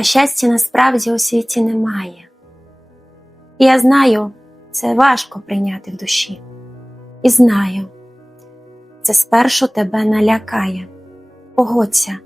А щастя насправді у світі немає. І я знаю, це важко прийняти в душі. І знаю, це спершу тебе налякає. Погодься,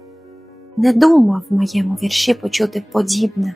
не думав в моєму вірші почути подібне.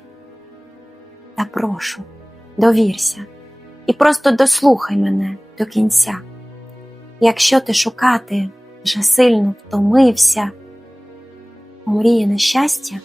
Та прошу, довірся і просто дослухай мене до кінця. Якщо ти шукати вже сильно втомився, омріяне щастя,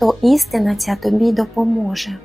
то істина ця тобі допоможе.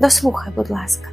Дослухай, будь ласка.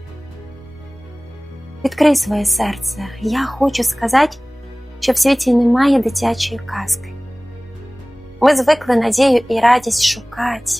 Відкрий своє серце. Я хочу сказати, що в світі немає дитячої казки. Ми звикли надію і радість шукати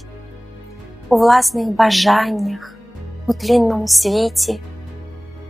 у власних бажаннях, у тлінному світі,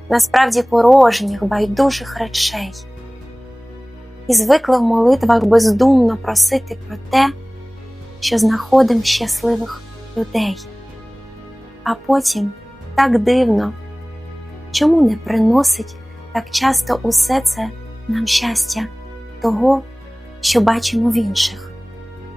насправді порожніх, байдужих речей. І звикли в молитвах бездумно просити про те, що знаходимо щасливих людей. А потім так дивно, чому не приносить так часто усе це нам щастя того, що бачимо в інших,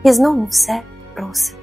і знову все просимо.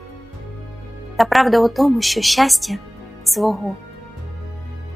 Та правда у тому, що щастя свого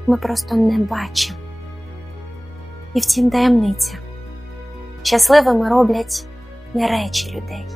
ми просто не бачимо. І втім таємниця. Щасливими роблять не речі людей.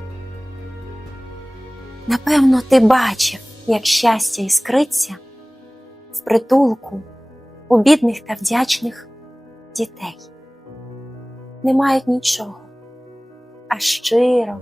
Напевно, ти бачив, як щастя іскриться в притулку у бідних та вдячних дітей. Не мають нічого, а щиро,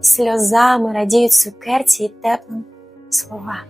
сльозами радіють цукерці і теплим словам.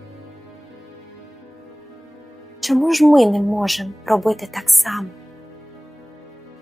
Чому ж ми не можемо робити так само?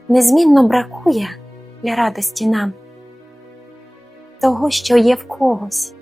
Незмінно бракує для радості нам того, що є в когось,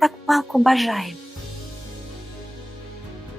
так палко бажаємо.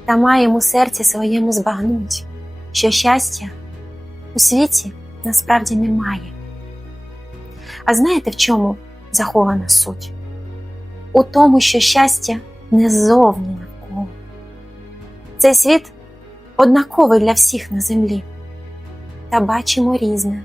Та маємо у серці своєму збагнуть, що щастя у світі насправді немає. А знаєте, в чому захована суть? У тому, що щастя не ззовні навколо. Цей світ однаковий для всіх на землі, та бачимо різне.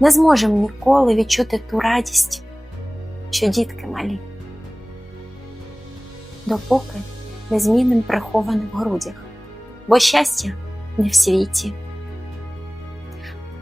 Не зможемо ніколи відчути ту радість, що дітки малі, допоки не зміним приховане в грудях, бо щастя не в світі.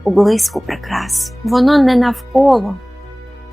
У блиску прикрас, воно не навколо,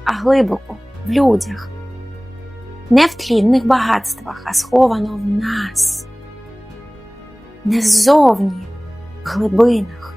а глибоко в людях, не в тлінних багатствах, а сховано в нас, не ззовні, в глибинах,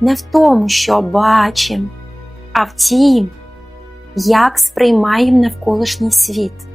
не в тому, що бачимо, а в тім, як сприймаємо навколишній світ.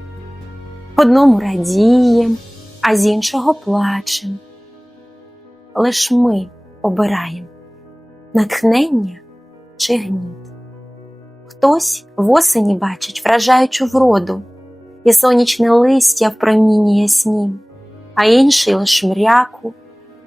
Одному радіємо, а з іншого плачемо. Лиш ми обираємо натхнення чи гніт. Хтось в осені бачить вражаючу вроду, і сонячне листя в промінні ясні, а інший лиш мряку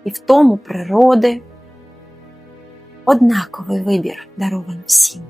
і в тому природи. Однаковий вибір дарований всім.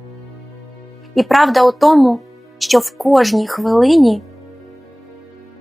І правда у тому, що в кожній хвилині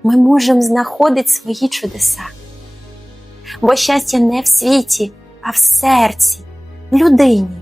ми можемо знаходити свої чудеса. Бо щастя не в світі, а в серці, в людині.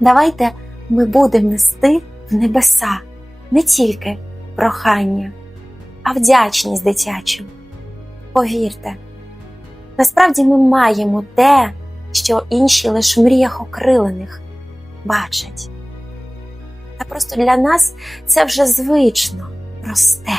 Давайте ми будемо нести в небеса не тільки прохання, а вдячність дитячу. Повірте, насправді ми маємо те, що інші лише в мріях окрилених бачать. Та просто для нас це вже звично, просте.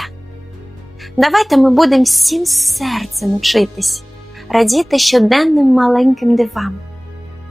Давайте ми будемо всім серцем учитись, радіти щоденним маленьким дивам,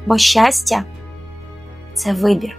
бо щастя це вибір.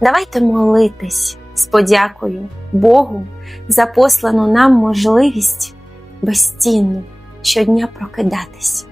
Давайте молитись з подякою Богу за послану нам можливість безцінну щодня прокидатись,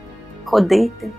ходити,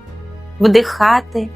вдихати,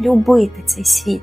любити цей світ.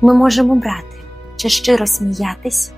Ми можемо брати чи щиро сміятись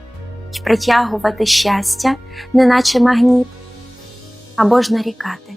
і притягувати щастя, неначе магніт, або ж нарікати,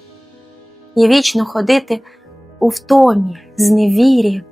і вічно ходити у втомі, зневірі,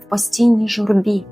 в постійній журбі.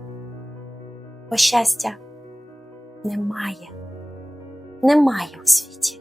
Бо щастя немає, немає у світі.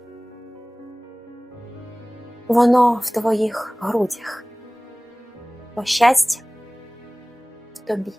Воно в твоїх грудях, бо щастя в тобі.